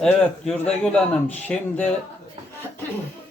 Evet Yurdagül Hanım şimdi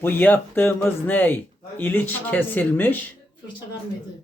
bu yaptığımız ne? İliç kesilmiş. Fırça var mıydı?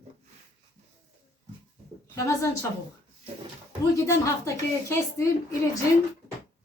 Ramazan çabuk. Bu giden haftaki kestiğim ilicin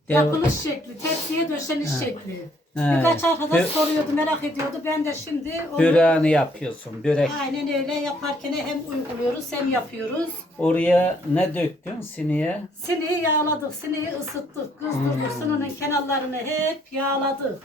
Devam. yapılış şekli, tepsiye döşeniş şekli. Birkaç arkadaş Bö- soruyordu, merak ediyordu. Ben de şimdi onu Böreğini yapıyorsun. Börek. aynen öyle yaparken hem uyguluyoruz hem yapıyoruz. Oraya ne döktün siniye? Sineği yağladık, sineği ısıttık, kızdırdık, sınının kenarlarını hep yağladık.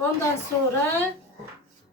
Ondan sonra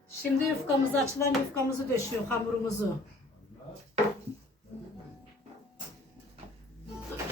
şimdi yufkamızı açılan yufkamızı döşüyor hamurumuzu.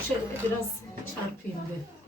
Şöyle biraz çarpayım bir.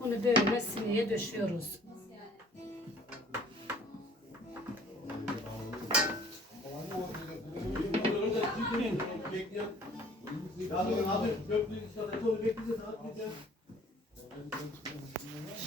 Bunu böyle sineye döşüyoruz.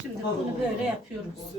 Şimdi bunu böyle yapıyoruz.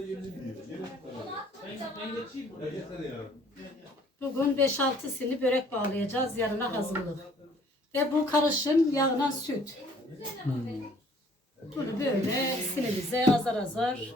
Bugün 5-6'sini börek bağlayacağız. Yarına hazırlık. Ve bu karışım yağla süt. Bunu böyle sinimize azar azar.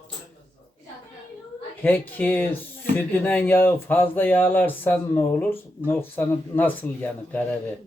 Peki sütünden yağı fazla yağlarsan ne olur? Noksanı nasıl yani kararı?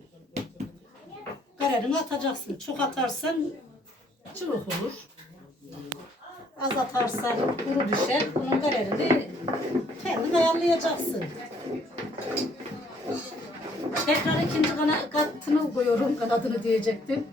Kararını atacaksın. Çok atarsan çubuk olur. Az atarsan kuru düşer. Bunun kararını kendin ayarlayacaksın. Tekrar ikinci kana- katını koyuyorum. Kanadını diyecektim.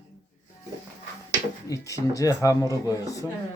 İkinci hamuru koyuyorsun. Evet.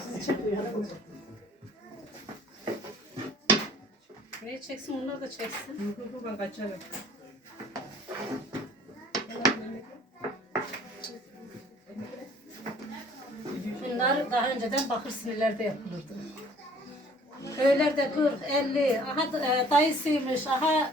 Sizi? Neyi çeksin, onları da çeksin. Ben kaçarım. Bunlar daha önceden bakır sinirlerde yapılırdı. Köylerde 40, 50, aha e, dayısıymış, aha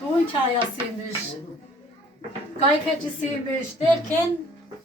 doğum kayasıymış, gaykecisiymiş derken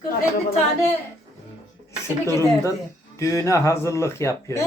40-50 tane Şu sini durumda giderdi. düğüne hazırlık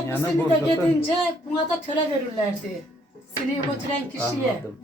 bu yani sini de burada da gidince buna da töre verirlerdi. Siniyi götüren kişiye. anladım.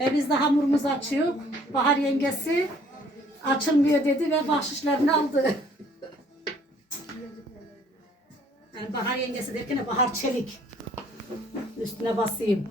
Ve biz de hamurumuzu açıyor. Bahar yengesi açılmıyor dedi ve bahşişlerini aldı. Yani Bahar yengesi derken Bahar Çelik. Üstüne basayım.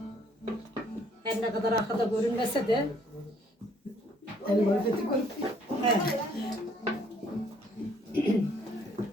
Her ne kadar arkada görünmese de.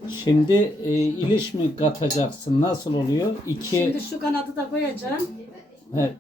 Şimdi e, iliş mi katacaksın? Nasıl oluyor? İki, Şimdi şu kanadı da koyacağım. he,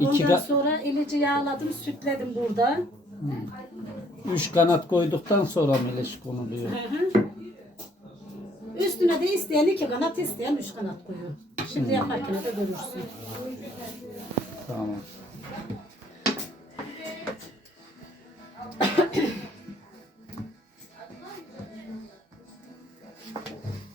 iki Ondan ka- sonra ilici yağladım, sütledim burada. Üç kanat koyduktan sonra mı iliş konuluyor? Hı hı. Üstüne de isteyen iki kanat, isteyen üç kanat koyuyor. Şimdi yaparken de görürsün. Tamam.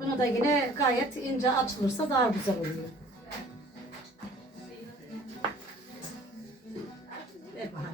Bunu da yine gayet ince açılırsa daha güzel oluyor.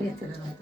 Yeter herhalde.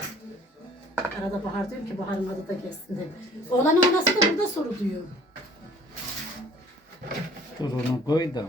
Arada bahar diyorum ki baharın adı da kessin diye. Oğlanın anası da burada soru diyor. Dur onu koy da.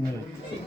Evet.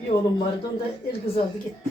Bir oğlum vardı onda ırgız aldı gitti.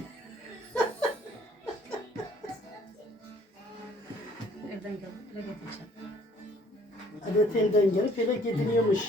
Evet elden gelip ele gidiliyormuş.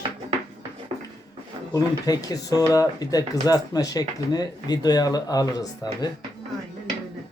Bunun peki sonra bir de kızartma şeklini videoya al- alırız tabi. Aynen öyle.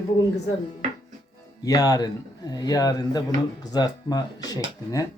Ya bugün güzel. Yarın, e, yarın da bunu kızartma şeklini.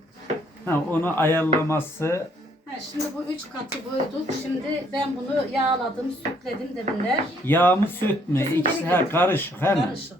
Ha, onu ayarlaması Ha, şimdi bu üç katı koyduk. Şimdi ben bunu yağladım, sütledim derinler. yağ mı süt mü? İkisi ha, karışık he mi? Karışık.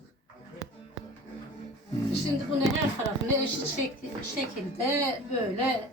Şimdi bunu her tarafını eşit şekli, şekilde böyle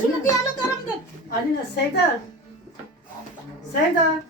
Şunu yana karamda. Alina Sevda. Sevda.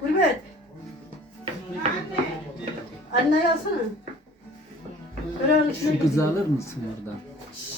Gurbet. Anne alsana. Böreğin içine Şu kızı alır mısın oradan?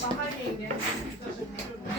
Bahar yenge.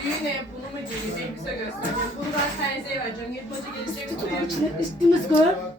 Düğüne bunu mu giyeyim? Elbise göstereceğim. Bunu ben terziye vereceğim. Yırtmacı gelecek buraya. içine içtiniz gör.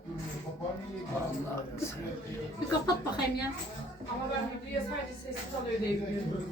Bir kapat bakayım ya. Ama ben videoya sadece sessiz alıyor diye biliyorum.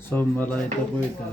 Son valayı da buydu.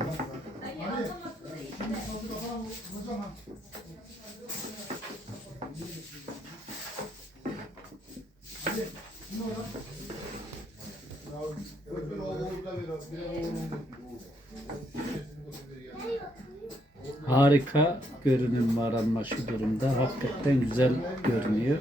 Harika görünüm var ama şu durumda hakikaten güzel görünüyor.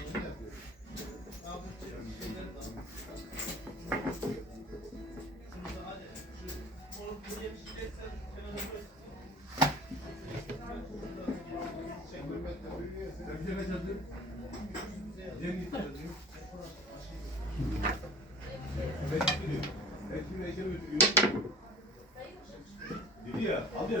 Dedi ya, al ya.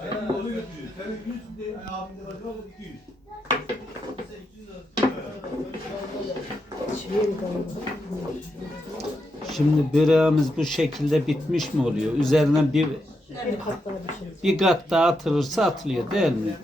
Sen onu götürüyor. Sen 100 de abinde başka olur 200. Şimdi böreğimiz bu şekilde bitmiş mi oluyor? Üzerine bir Bir kat daha bir şey. bir kat daha atılırsa atılıyor değil mi?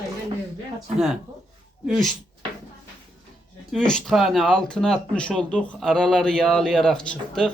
Aynen öyle. He. Üç, üç tane altın atmış olduk. Araları yağlayarak çıktık.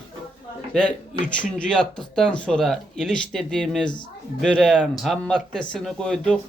Ve üçüncü yattıktan sonra iliş dediğimiz böreğin ham maddesini koyduk.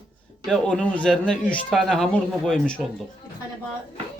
Ve onun üzerine üç tane hamur mu koymuş olduk?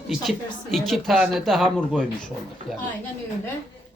Bir. İki, iki tane de hamur koymuş olduk yani Aynen öyle.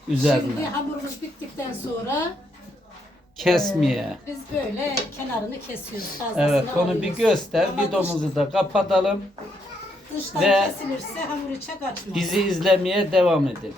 Şimdi üzerine. hamurumuz bittikten sonra Kesmeye. biz böyle kenarını kesiyoruz. Fazlasını Evet onu bir alıyoruz. göster. Ama Videomuzu da kapatalım. Dış- dıştan Ve kesilirse hamur içe kaçmaz. Bizi izlemeye devam edin.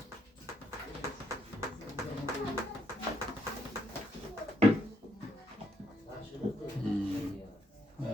Hmm.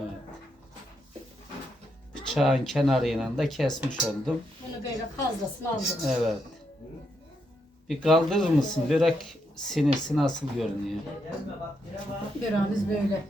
Bıçağın kenarıyla da kesmiş oldum. Bunu böyle fazlasını aldık. Evet. Bir kaldırır mısın? Börek sinisi nasıl görünüyor? Böreğimiz böyle.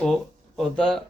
O o da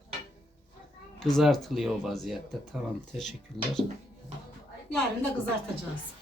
kızartılıyor o vaziyette. Tamam teşekkürler. Yarın da kızartacağız.